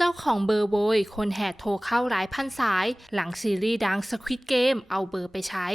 เจ้าของเบอร์โวยคนแห่โทรเข้าหลายพันสาย หลังซีรีส์ดัง Squid Game เอาเบอร์ไปใช้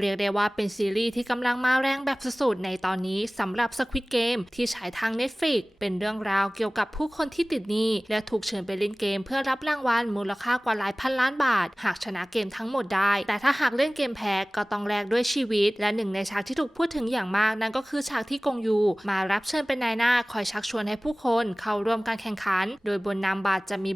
เรียกได้ว่าเป็นซีรีส์ที่กำลังมาแรงแบบสุดๆในตอนนี้สำหรับ Squid Game ที่ฉายทาง Netflix เป็นเรื่องราวเกี่ยวกับผู้คนที่ติดหนี้ และถูกเชิญไปเล่นเกมเพื่อรับรางวัลมูลค่ากว่าหลายพันล้านบาท หากชนะเกมทั้งหมดได้ แต่ถ้าหากเล่นเกมแพ้ก็ต้องแลกด้วยชีวิต และหนึ่งในฉากที่ถูกพูดถึงอย่างมากนั่นก็คือฉากที่กงยู มารับเชิญเป็นนายหน้าคอยชักชวนให้ผู้คนเข้าร่วมการแข่งขัน โดยบนนามบัตรจะมี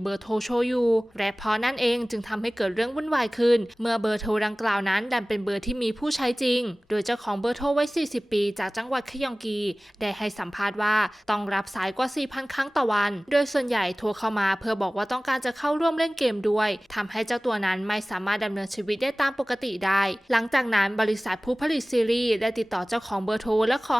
เบอร์โทรโชว์อยู่และเพราะนั่นเองจึงทำให้เกิดเรื่องวุ่นวายขึ้น เมื่อเบอร์โทรดังกล่าวนั้นดันเป็นเบอร์ที่มีผู้ใช้จริง โดยเจ้าของเบอร์โทรไว้ 40 ปี จากจังหวัดขยองกี ได้ให้สัมภาษณ์ว่าต้องรับสายกว่า 4,000 ครั้งต่อวัน โดยส่วนใหญ่โทรเข้ามาเพื่อบอกว่าต้องการจะเข้าร่วมเล่นเกมด้วยทำให้เจ้าตัวนั้นไม่สามารถดำเนินชีวิตได้ตามปกติได้ หลังจากนั้นบริษัทผู้ผลิตซีรีส์ได้ติดต่อเจ้าของเบอร์โทรและขอ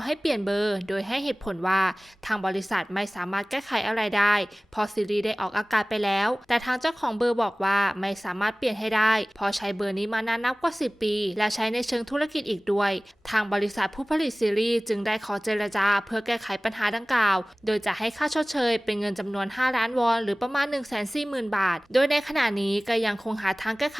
ให้เปลี่ยนเบอร์ โดยให้เหตุผลว่าทางบริษัทไม่สามารถแก้ไขอะไรได้เพราะซีรีส์ได้ออกอากาศไปแล้ว แต่ทางเจ้าของเบอร์บอกว่าไม่สามารถเปลี่ยนให้ได้เพราะใช้เบอร์นี้มานานนับกว่า 10 ปี และใช้ในเชิงธุรกิจอีกด้วย ทางบริษัทผู้ผลิตซีรีส์จึงได้ขอเจรจาเพื่อแก้ไขปัญหาดังกล่าว โดยจะให้ค่าชดเชยเป็นเงินจำนวน 5 ล้านวอน หรือประมาณ 1 4 0 0 0 0 บาท โดยในขณะนี้ก็ยังคงหาทางแก้ไข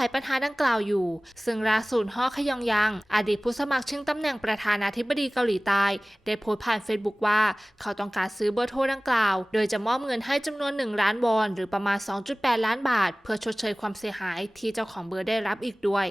ปัญหาดังกล่าวอยู่ ซึ่งล่าสุดฮอขยองยัง อดีตผู้สมัครชิงตำแหน่งประธานาธิบดีเกาหลีใต้ ได้โพสต์ผ่านเฟซบุ๊กว่าเขาต้องการซื้อเบอร์โทรดังกล่าว โดยจะมอบเงินให้จำนวน 1 ล้านวอน หรือประมาณ 2.8 ล้านบาท เพื่อชดเชยความเสียหายที่เจ้าของเบอร์ได้รับอีกด้วย